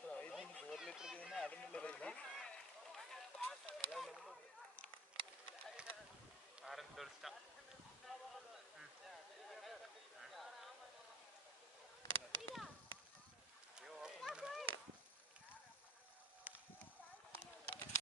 ಕಿಲೋಮೀಟರ್ ಐದು ನೂರು ಮೀಟರ್ದಿಂದ ಅದನ್ನ